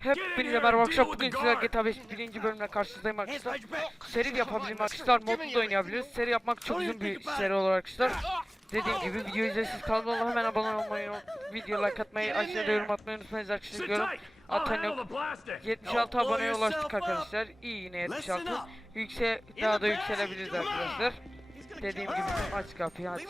Hepinize merhaba arkadaşlar. Bugün sizler GTA 5 birinci bölümle karşınızdayım arkadaşlar. Seri yapabilirim arkadaşlar. Modlu da oynayabiliriz. Seri yapmak çok uzun bir seri olur arkadaşlar. Dediğim gibi video izlesiz kanalıma hemen abone olmayı, video like atmayı, aşağıda yorum atmayı unutmayınız arkadaşlar. Yorum atan yok. 76 aboneye ulaştık arkadaşlar. İyi yine 76. Yüksel daha da yükselebiliriz arkadaşlar. Dediğim gibi aç kapıyı aç.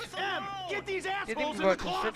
Dediğim gibi arkadaşlar.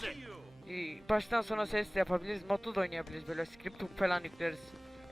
Baştan sona ses de yapabiliriz. Modlu da oynayabiliriz böyle script falan yükleriz.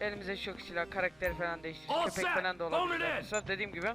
Elimize çok silah, karakter falan değiştiririz. Köpek falan da olabilir arkadaşlar. Dediğim gibi.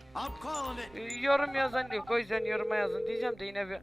Ee, yorum yazan yok. O yüzden yoruma yazın diyeceğim de yine bir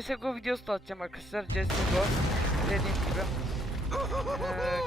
CSGO videosu da atacağım arkadaşlar. CSGO dediğim gibi.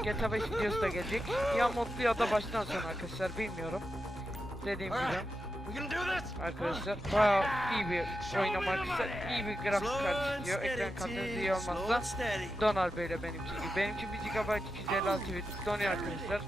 Ee, GTA 5 videosu da gelecek. Ya modlu ya da baştan sona arkadaşlar bilmiyorum. Dediğim gibi Arkadaşlar bayağı iyi bir oynama arkadaşlar. İyi bir grafik kart istiyor. Ekran kartınız iyi olmazsa donar böyle benimki gibi. Benimki 1 GB 256 bit donuyor arkadaşlar.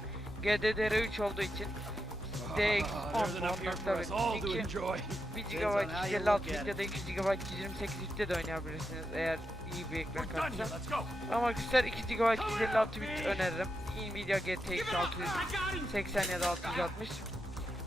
GDDR3 olduğu için DX There's 10 enough here for us all to 2 enjoy. 1 GB Depends on how you 256 look at bit ya da 2 GB 228 bitte de oynayabilirsiniz eğer iyi bir ekran go. Ama arkadaşlar 2 GB 256 bit öneririm. Nvidia GTX 680 ya da 660.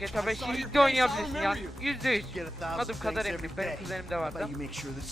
GTA 5 ilk de oynayabilirsin yani %100. Get a thousand Adım kadar eminim benim kuzenimde vardı.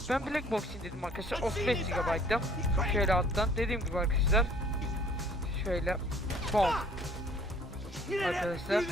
Ben Black Box indirdim arkadaşlar 35 GB'da. Şöyle alttan dediğim gibi arkadaşlar. Şöyle bom. Arkadaşlar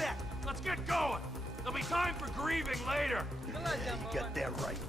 Let's get going. There'll be time for grieving later. You got that right.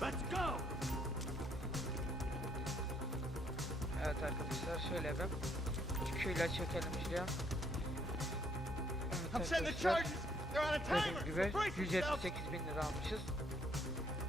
Let's go. evet arkadaşlar şöyle bir Q'yla çekelim şuraya. Evet arkadaşlar dediğim gibi 178 bin lira almışız.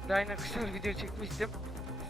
Daha yine kısa bir video çekmiştim.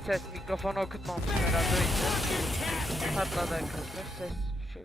Ses mikrofonu okutmamışım herhalde o yüzden. Patladı arkadaşlar ses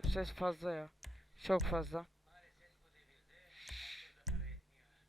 şu- ses fazla ya. Çok fazla.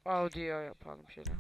Audio yapalım şöyle.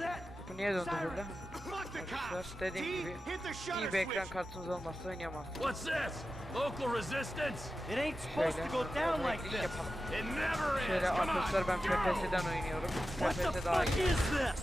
That? Bu niye döndü böyle? Arkadaşlar dediğim gibi iyi bir ekran kartınız olmazsa oynayamazsınız. What's this? Local resistance? It ain't supposed to go down like this. It never is. Şöyle Come on. arkadaşlar ben go. PPS'den oynuyorum. What the PPS daha fuck iyi. is this?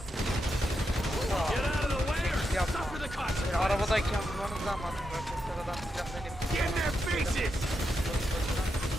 Get out of the way or Yapma. suffer the consequences. arabadayken vurmanız daha mantıklı arkadaşlar adam silahla hep Get in their faces.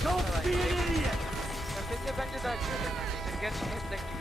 Don't be an idiot. PPS bence daha arkadaşlar. Gerçi headlock gibi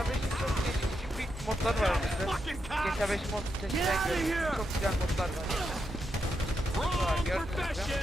GTA 5'in çok gelişmiş bir modlar var. Fucking GTA cops. 5 mod testinden here. Çok güzel modlar var. Mü? profession.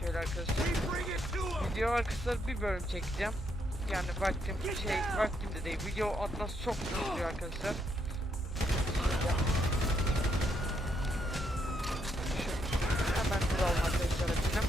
Şöyle arkadaşlar. We bring it to 'em. Video arkadaşlar bir bölüm çekeceğim. Yani vaktim şey vaktim de değil. Video atlas çok uzun sürüyor arkadaşlar. Şu- Hemen duralım arkadaşlar efendim.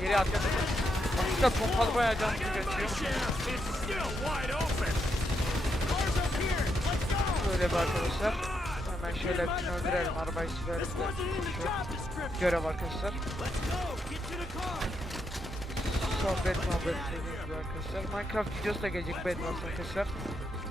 Geri at yap. Arkadaşlar pompalı bayağı can. Böyle bir arkadaşlar. Hemen şöyle hepsini öldürelim. Arabayı sürelim. Description. Görev arkadaşlar. Sohbet muhabbet dediğim gibi arkadaşlar. Minecraft videosu da gelecek Bedwars arkadaşlar.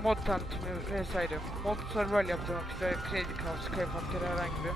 Mod tanıtımı vesaire. Mod survival yapacağım arkadaşlar. Crazy Craft, Skyfactor herhangi bir.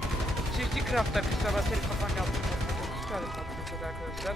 Çiftçi Craft arkadaşlar. Atari kapan yaptım. Süper mesela arkadaşlar.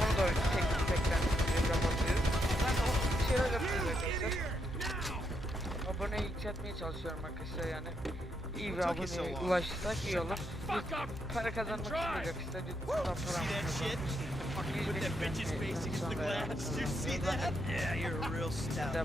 Onu da teknik beklentileri yapabiliriz. Ben o şeyler yapıyoruz arkadaşlar. Aboneyi yükseltmeye çalışıyorum arkadaşlar yani. İyi bir aboneye ulaşırsak iyi olur. Para kazanmak istiyoruz arkadaşlar. YouTube'dan para See that shit? Fucking Put that bitch's face against the glass. You see that? Yeah, you're a real stout.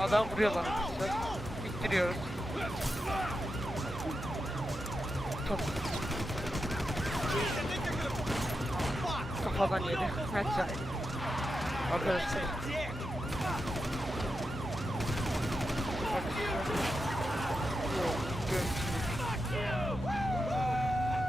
Adam vuruyorlar. Bittiriyoruz. Top. Kafadan yedi. Headshot. Arkadaşlar.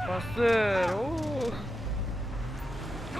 Bastır. Oo.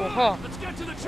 Oha.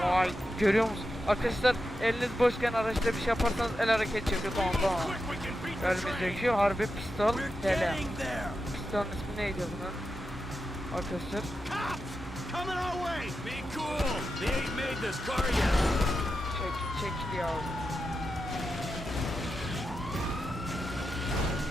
Vay görüyor musun? Arkadaşlar eliniz boşken araçta bir şey yaparsanız el hareket yapıyor. Tamam tamam. Train. yakıyor. Harbi pistol. Hele. Pistolun ismi neydi bunun? Arkadaşlar. Coming our way. Be cool. They ain't made this car yet. Çek, ya.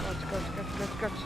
Kaç kaç kaç kaç kaç.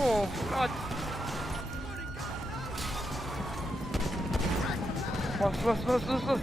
Of kaç. Bas bas bas bas bas.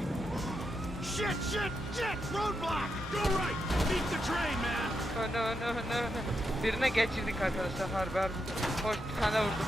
Shit, shit, shit! Roadblock! Go right! Beat the train, man! Öne öne öne öne. Birine geçirdik arkadaşlar harbi harbi. Hoş bir tane vurdum.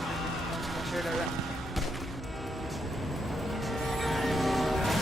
Şöyle be.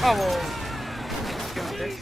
Avo. Gömdü.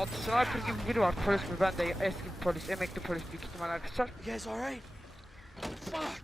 O sniper gibi biri var polis mi? Ben de eski bir polis, emekli polis büyük ihtimal arkadaşlar. You guys all right? Fuck!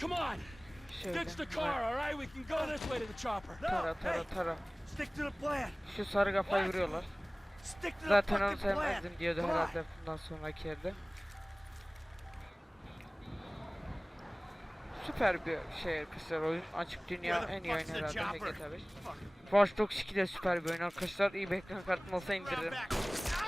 Come on! Ditch the car, all right? We can go this way to the chopper. Tara tara tara. Stick to the plan. Şu sarı kafayı vuruyorlar. Zaten onu sevmezdim diyordu herhalde bundan sonraki yerde. Süper bir şey arkadaşlar oyun. Açık dünya en iyi oyun herhalde? GTA 5. Watch Dogs 2 de süper bir oyun arkadaşlar. İyi bir ekran kartım olsa indiririm.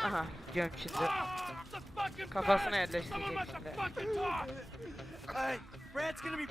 Aha göm şimdi. Ah, Kafasına yerleştirecek şimdi.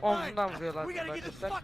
Omzundan vuruyorlar arkadaşlar.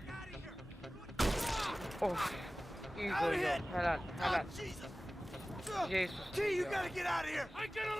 of. İyi koyuyor. Helal helal. Oh, Jesus. Jesus.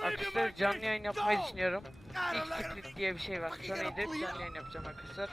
Arkadaşlar canlı yayın yapmayı düşünüyorum. İlk diye bir şey var. Sonra gidip canlı yayın yapacağım arkadaşlar.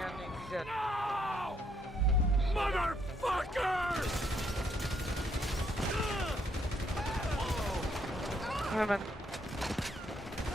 Yani güzel. No! Motherfuckers! Hemen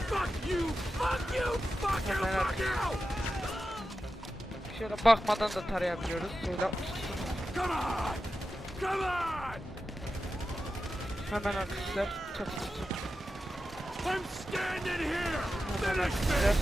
Fuck you! Fuck you! Fuck you! Fuck you! şöyle bakmadan da tarayabiliyoruz. Şöyle Come on! Come on! hemen arkadaşlar. Çok I'm standing here! Finish this!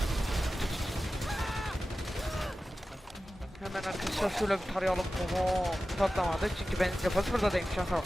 Hemen arkadaşlar şöyle bir tarayalım. Oho patlamadı çünkü benim deposu burada değilmiş şansa!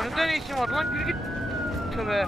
Önümde ne işin var lan yürü git. Tövbe.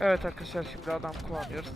Evet arkadaşlar şimdi adam kovalıyoruz.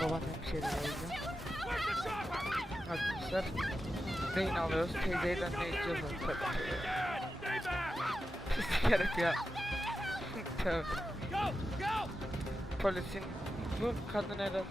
Babaannem bir şeyler chopper? Arkadaşlar. Rehin alıyoruz. Teyzeyle ne içiyoruz? Tabii Pislik herif ya. Polisin bu kadın herhalde.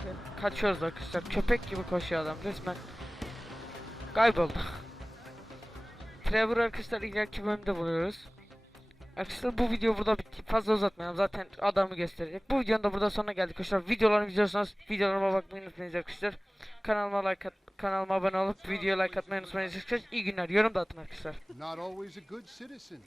Kaçıyoruz arkadaşlar. Köpek gibi koşuyor adam resmen. Kayboldu. Trevor arkadaşlar ileriki bölümde buluyoruz. Arkadaşlar bu video burada bitti. Fazla uzatmayalım. Zaten adamı gösterecek. Bu videonun da burada sonuna geldik arkadaşlar. Videolarımı izliyorsanız videolarıma bakmayı unutmayın arkadaşlar. Kanalıma like at, kanalıma abone olup videoya like atmayı unutmayın arkadaşlar. İyi günler. Yorum da atın arkadaşlar.